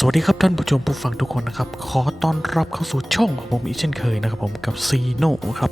สวัสดีครับท่านผู้ชมผู้ฟังทุกคนนะครับ ขอต้อนรับเข้าสู่ช่องของผมอีกเช่นเคยนะครับผมกับซีโน่ครับ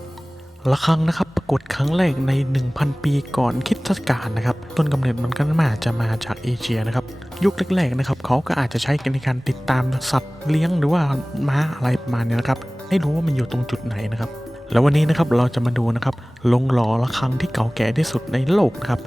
ระฆังนะครับปรากฏครั้งแรกใน 1,000 ปีก่อนคิดทศกาลนะครับ ต้นกำเนิดมันก็มาจะมาจากเอเชียนะครับ ยุคแรกๆนะครับเขาก็อาจจะใช้กันในการติดตามสัตว์เลี้ยงหรือว่าม้าอะไรประมาณนี้นะครับ ให้รู้ว่ามันอยู่ตรงจุดไหนนะครับ แล้ววันนี้นะครับเราจะมาดูนะครับลงหล่อระฆังที่เก่าแก่ที่สุดในโลกนะครับ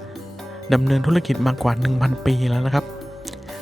ดำเนินธุรกิจมากว่า 1,000 ปีแล้วนะครับ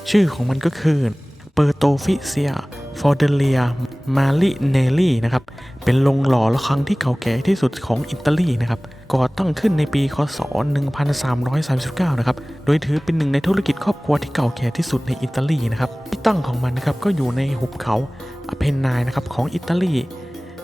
ชื่อของมันก็คือ เปอร์โตฟิเซียฟอร์เดเลีย มาลิเนลี่นะครับ เป็นโรงหล่อระฆังที่เก่าแก่ที่สุดของอิตาลีนะครับ ก่อตั้งขึ้นในปีคศ 1339 นะครับ โดยถือเป็นหนึ่งในธุรกิจครอบครัวที่เก่าแก่ที่สุดในอิตาลีนะครับ ที่ตั้งของมันนะครับก็อยู่ในหุบเขาอเพนไนน์นะครับของอิตาลี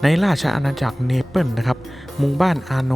ในราชอาณาจักรเนเปิลนะครับหมู่บ้านอาโน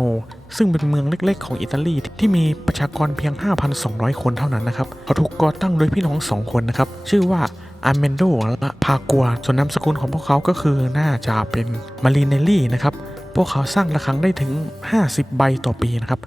ซึ่งเป็นเมืองเล็กๆ ของอิตาลีที่มีประชากรเพียง 5,200 คนเท่านั้นนะครับ เขาถูกก่อตั้งโดยพี่น้องสองคนนะครับ ชื่อว่า อาร์เมนโดและพากัว ส่วนนามสกุลของพวกเขาก็คือน่าจะเป็นมารีเนลลี่นะครับ พวกเขาสร้างระฆังได้ถึง 50 ใบต่อปีนะครับ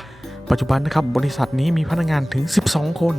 ปัจจุบันนะครับบริษัทนี้มีพนักงานถึง 12 คน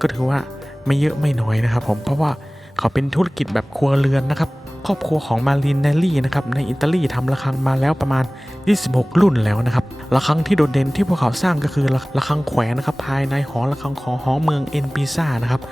ก็ถือว่าไม่เยอะไม่น้อยนะครับผม เพราะว่าเขาเป็นธุรกิจแบบครัวเรือนนะครับ ครอบครัวของมารินเนลลี่นะครับในอิตาลีทำระฆังมาแล้วประมาณ 26 รุ่นแล้วนะครับ ระฆังที่โดดเด่นที่พวกเขาสร้างก็คือระฆังแขวนนะครับภายในหอระฆังของหอเมืองเอ็นปิซ่านะครับ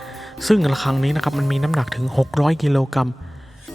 ซึ่งระฆังนี้นะครับมันมีน้ำหนักถึง 600 กิโลกรัม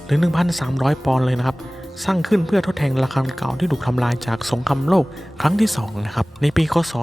หรือ 1,300 ปอนด์เลยนะครับ สร้างขึ้นเพื่อทดแทนระฆังเก่าที่ถูกทำลายจากสงครามโลกครั้งที่2นะครับในปีคศ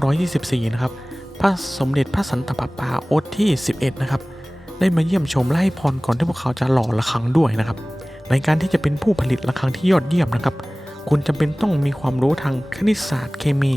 1924 นะครับพระสมเด็จพระสันตะปาปาโอตที่ 11 นะครับได้มาเยี่ยมชมและให้พรก่อนที่พวกเขาจะหล่อระฆังด้วยนะครับ ในการที่จะเป็นผู้ผลิตระฆังที่ยอดเยี่ยมนะครับ คุณจำเป็นต้องมีความรู้ทางคณิตศาสตร์เคมี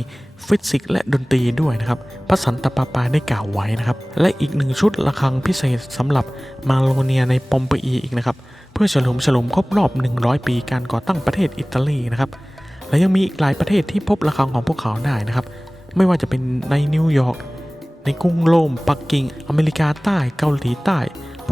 ฟิสิกส์และดนตรีด้วยนะครับพระสันตะปาปาได้กล่าวไว้นะครับ และอีกหนึ่งชุดระฆังพิเศษสำหรับมาโลเนียในปอมเปอีอีกนะครับ เพื่อเฉลิมฉลองครบรอบ 100 ปีการก่อตั้งประเทศอิตาลีนะครับ และยังมีอีกหลายประเทศที่พบระฆังของพวกเขาได้นะครับ ไม่ว่าจะเป็นในนิวยอร์กในกรุงโรมปักกิ่งอเมริกาใต้เกาหลีใต้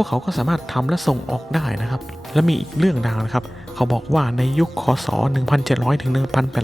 วกเขาก็สามารถทำและส่งออกได้นะครับ และมีอีกเรื่องดังนะครับ เขาบอกว่าในยุคคศ 1700 ถึง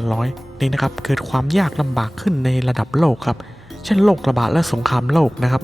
1800 นี่นะครับเกิดความยากลำบากขึ้นในระดับโลกครับ เช่นโรคระบาดและสงครามโลกนะครับ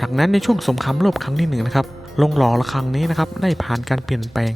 จากนั้นในช่วงสงครามโลกครั้งที่หนึ่งนะครับโรงหล่อระฆังนี้นะครับได้ผ่านการเปลี่ยนแปลง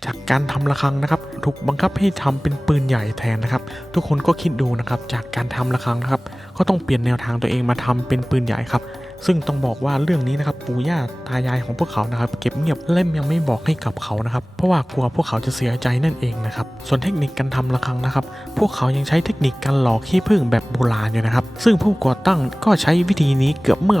จากการทำระฆังนะครับ ถูกบังคับให้ทำเป็นปืนใหญ่แทนนะครับ ทุกคนก็คิดดูนะครับ จากการทำระฆังนะครับ ก็ต้องเปลี่ยนแนวทางตัวเองมาทำเป็นปืนใหญ่ครับ ซึ่งต้องบอกว่าเรื่องนี้นะครับปู่ย่าตายายของพวกเขานะครับเก็บเงียบเล่มยังไม่บอกให้กับเขานะครับเพราะว่ากลัวพวกเขาจะเสียใจนั่นเองนะครับส่วนเทคนิคการทำระฆังนะครับ พวกเขายังใช้เทคนิคการหลอกขี้ผึ้งแบบโบราณอยู่นะครับ ซึ่งผู้ก่อตั้งก็ใช้วิธีนี้เกือบเมื่อ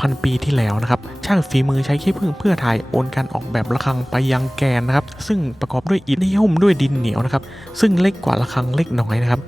พันปีที่แล้วนะครับช่างฝีมือใช้ขี้ผึ้งเพื่อถ่ายโอนการออกแบบระฆังไปยังแกนนะครับ ซึ่งประกอบด้วยอิฐที่หุ้มด้วยดินเหนียวนะครับซึ่งเล็กกว่าระฆังเล็กน้อยนะครับ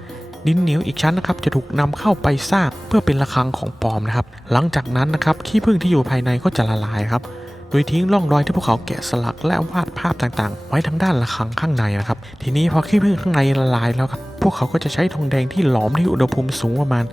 ดินเหนียวอีกชั้นนะครับจะถูกนำเข้าไปสร้างเพื่อเป็นระฆังของปลอมนะครับ หลังจากนั้นนะครับขี้ผึ้งที่อยู่ภายในก็จะละลายครับโดยทิ้งร่องรอยที่พวกเขาแกะสลักและวาดภาพต่างๆ ไว้ทั้งด้านระฆังข้างในนะครับ ทีนี้พอขี้ผึ้งข้างในละลายแล้วครับ พวกเขาก็จะใช้ทองแดงที่หลอมที่อุณหภูมิสูงประมาณ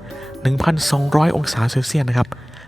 1,200 องศาเซลเซียสนะครับ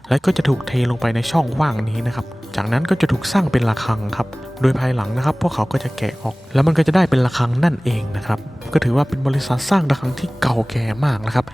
และก็จะถูกเทลงไปในช่องว่างนี้นะครับ จากนั้นก็จะถูกสร้างเป็นระฆังครับ โดยภายหลังนะครับ พวกเขาก็จะแกะออก แล้วมันก็จะได้เป็นระฆังนั่นเองนะครับ ก็ถือว่าเป็นบริษัทสร้างระฆังที่เก่าแก่มากนะครับ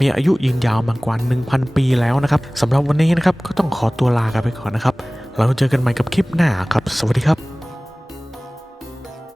มีอายุยืนยาวมากกว่า 1,000 ปีแล้วนะครับสำหรับวันนี้นะครับก็ต้องขอตัวลากันไปก่อนนะครับ เราเจอกันใหม่กับคลิปหน้าครับ สวัสดีครับ